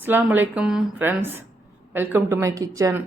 அஸ்ஸலாமு friends welcome to my kitchen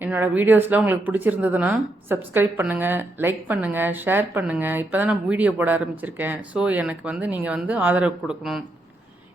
என்னோடய வீடியோஸ்லாம் உங்களுக்கு பிடிச்சிருந்ததுன்னா சப்ஸ்கிரைப் பண்ணுங்கள் லைக் பண்ணுங்கள் ஷேர் பண்ணுங்கள் இப்போ தான் நான் வீடியோ போட ஆரம்பிச்சிருக்கேன். ஸோ எனக்கு வந்து நீங்கள் வந்து ஆதரவு கொடுக்கணும்.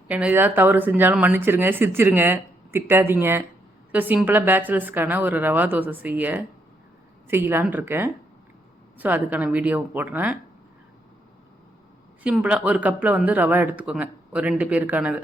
என்ன ஏதாவது தவறு செஞ்சாலும் மன்னிச்சிருங்க சிரிச்சிருங்க திட்டாதீங்க. ஸோ சிம்பிளாக பேச்சுலர்ஸ்க்கான ஒரு ரவா தோசை செய்ய செய்யலான் இருக்கேன். ஸோ அதுக்கான வீடியோ போடுறேன். சிம்பிளாக ஒரு கப்பில் வந்து ரவா எடுத்துக்கோங்க. ஒரு ரெண்டு பேருக்கானது.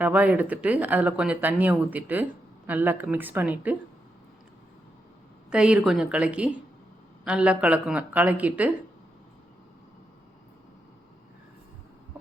ரவா எடுத்துட்டு அதில் கொஞ்சம் தண்ணியை ஊற்றிட்டு நல்லா மிக்ஸ் பண்ணிவிட்டு தயிர் கொஞ்சம் கலக்கி நல்லா கலக்குங்க. கலக்கிட்டு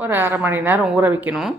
ஒரு அரை மணி நேரம் ஊற வைக்கணும்.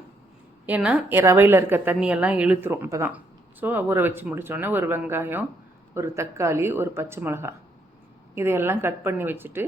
ஏன்னா ரவையில் இருக்க தண்ணியெல்லாம் இழுத்துரும் இப்போ தான் ஸோ ஊற வச்சு முடித்தோடனே ஒரு வெங்காயம் ஒரு தக்காளி ஒரு பச்சை மிளகாய் இதையெல்லாம் கட் பண்ணி வச்சுட்டு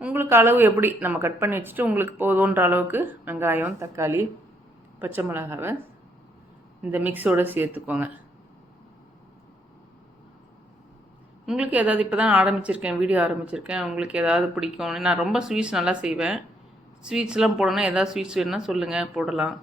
உங்களுக்கு அளவு எப்படி? நம்ம கட் பண்ணி வச்சுட்டு உங்களுக்கு போதுன்ற அளவுக்கு வெங்காயம் தக்காளி பச்சை மிளகாவை இந்த மிக்ஸோடு சேர்த்துக்கோங்க. உங்களுக்கு ஏதாவது இப்போ தான் ஆரம்பிச்சிருக்கேன் வீடியோ ஆரம்பிச்சிருக்கேன் உங்களுக்கு ஏதாவது பிடிக்கும் நான் ரொம்ப ஸ்வீட்ஸ் நல்லா செய்வேன். ஸ்வீட்ஸ்லாம் போடணும் ஏதாவது ஸ்வீட்ஸ் வேணுன்னா சொல்லுங்கள் போடலாம்.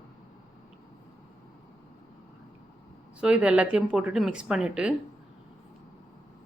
ஸோ இது எல்லாத்தையும் போட்டுட்டு மிக்ஸ் பண்ணிவிட்டு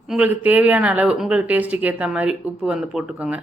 உங்களுக்கு தேவையான அளவு உங்களுக்கு டேஸ்ட்டுக்கு ஏற்ற மாதிரி உப்பு வந்து போட்டுக்கோங்க.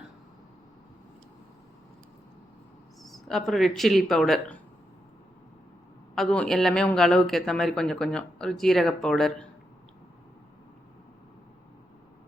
அப்புறம் ரெட் சில்லி பவுடர் அதுவும் எல்லாமே உங்கள் அளவுக்கு ஏற்ற மாதிரி கொஞ்சம் கொஞ்சம். ஒரு ஜீரக powder.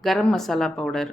Garam masala powder.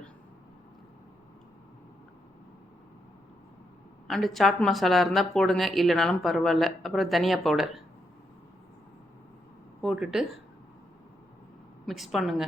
And chaat masala இருந்தால் போடுங்க இல்லைனாலும் பரவாயில்ல. அப்புறம் தனியா பவுடர். போட்டுட்டு மிக்ஸ் பண்ணுங்க.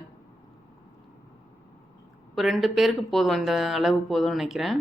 ஒரு ரெண்டு பேருக்கு போதும் இந்த அளவு போதும்னு நினைக்கிறேன்.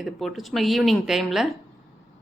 இது போட்டு சும்மா ஈவினிங் டைமில்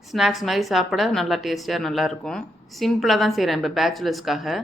ஸ்நாக்ஸ் மாதிரி சாப்பிட நல்லா டேஸ்டியாக நல்லாயிருக்கும் சிம்பிளாக தான் செய்கிறேன் இப்போ பேச்சுலர்ஸ்க்காக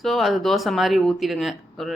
ஸோ அது தோசை மாதிரி ஊற்றிடுங்க ஒரு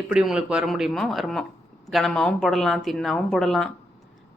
எப்படி உங்களுக்கு வர முடியுமோ வரமோ. கனமாகவும் போடலாம் தின்னாகவும் போடலாம்.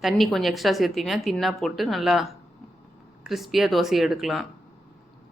தண்ணி கொஞ்சம் எக்ஸ்ட்ரா சேர்த்திங்கன்னா தின்னா போட்டு நல்லா கிறிஸ்பியாக தோசையை எடுக்கலாம்.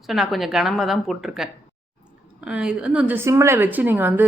ஸோ நான் கொஞ்சம் கனமாக தான் போட்டிருக்கேன். இது வந்து கொஞ்சம் சிம்மில் வச்சு நீங்கள் வந்து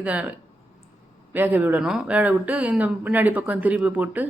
இதை வேக விடணும். வேக விட்டு இந்த பின்னாடி பக்கம் திருப்பி போட்டு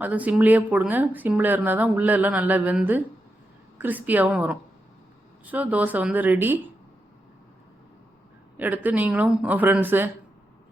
அதுவும் சிம்லேயே போடுங்க. சிம்மில் இருந்தால் தான் உள்ளே எல்லாம் நல்லா வெந்து கிறிஸ்பியாகவும் வரும். ஸோ தோசை வந்து ரெடி எடுத்து நீங்களும் உங்கள் ஃப்ரெண்ட்ஸு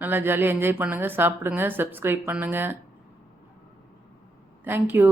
நல்லா ஜாலியாக என்ஜாய் பண்ணுங்கள் சாப்பிடுங்க சப்ஸ்கிரைப் பண்ணுங்கள் தேங்க்யூ